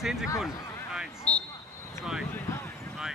10 Sekunden. 1, 2, 3,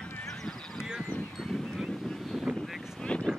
4, 5, 6, 7,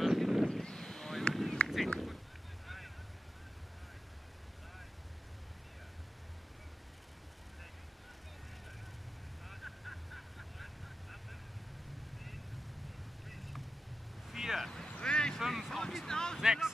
8, 9, 10 Sekunden. Vier, fünf, sechs,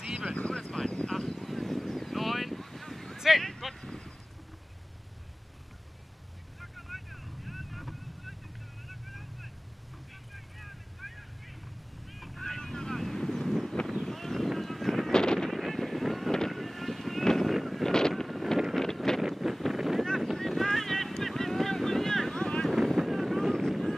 sieben, nur das Bein, acht,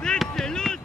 Bitte, los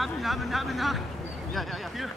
Nah, nah, nah, nah. Ja, ja, ja. Hier.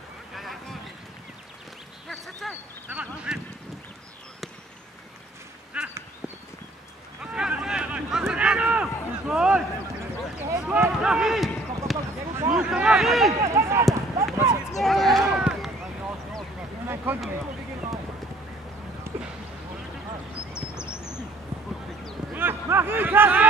Mach ihn, Kasten!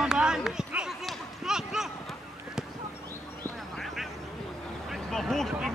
combine.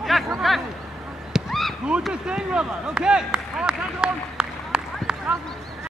Yes, okay. Gutes Ding, Robert. Okay. Oh,